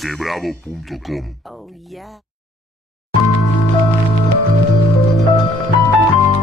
Quebravo.com Oh, yeah.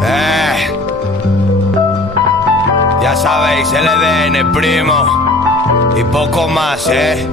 Eh. Ya sabéis, LDN, primo. Y poco más, eh.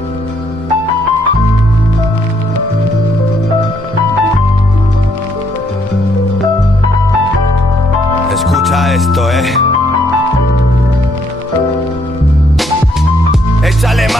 Escucha esto, eh.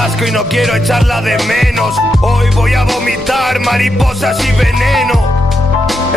Que hoy no quiero echarla de menos. Hoy voy a vomitar mariposas y veneno.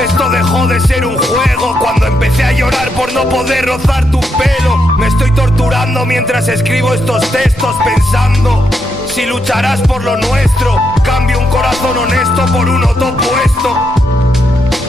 Esto dejó de ser un juego cuando empecé a llorar por no poder rozar tu pelo. Me estoy torturando mientras escribo estos textos pensando si lucharás por lo nuestro. Cambio un corazón honesto por un opuesto.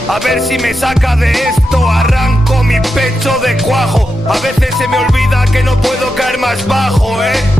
A ver si me saca de esto, arranco mi pecho de cuajo. A veces se me olvida que no puedo caer más bajo, eh.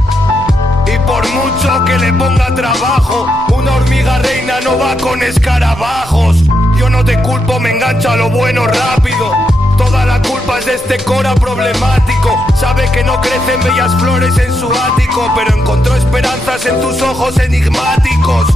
Por mucho que le ponga trabajo, una hormiga reina no va con escarabajos. Yo no te culpo, me engancho a lo bueno rápido. Toda la culpa es de este cora problemático. Sabe que no crecen bellas flores en su ático, pero encontró esperanzas en tus ojos enigmáticos.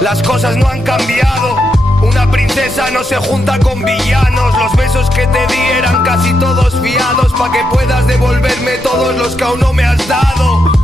Las cosas no han cambiado. Una princesa no se junta con villanos. Los besos que te di eran casi todos fiados. Pa' que puedas devolverme todos los que aún no me has dado.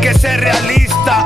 Que ser realista.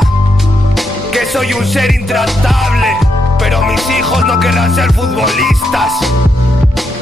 Que soy un ser intratable. Pero mis hijos no querrán ser futbolistas.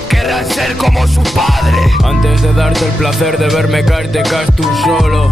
Querrán ser como su padre. Antes de darte el placer de verme caer te caes tú solo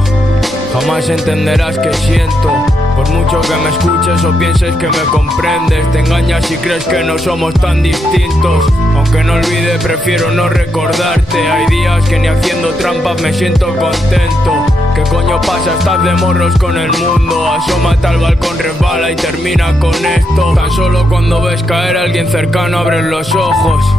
Jamás entenderás que siento Por mucho que me escuches o pienses que me comprendes Te engañas y crees que no somos tan distintos. Aunque no olvide prefiero no recordarte. Hay días que ni haciendo trampas me siento contento. ¿Qué coño pasa? Estás de morros con el mundo. Asómate al balcón, resbala y termina con esto. Tan solo cuando ves caer a alguien cercano abres los ojos.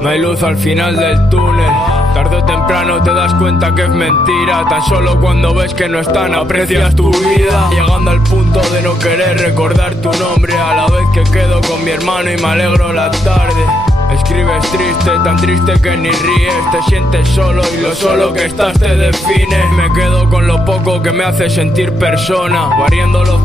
No hay luz al final del túnel. Tarde o temprano te das cuenta que es mentira. Tan solo cuando ves que no están, aprecias tu vida. Llegando al punto de no querer recordar tu nombre. A la vez que quedo con mi hermano y me alegro la tarde. Escribes triste, tan triste que ni ríes. Te sientes solo y lo solo que estás te define. Me quedo con lo poco que me hace sentir persona. Variando los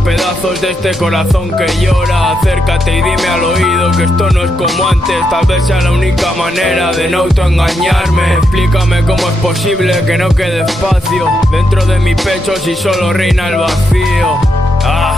pedazos de este corazón que llora. Acércate y dime al oído que esto no es como antes. Tal vez sea la única manera de no autoengañarme. Explícame cómo es posible que no quede espacio dentro de mi pecho si solo reina el vacío. Ah.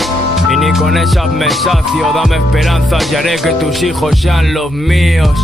Y ni con esas me sacio, dame esperanzas y. Haré que tus hijos sean los míos.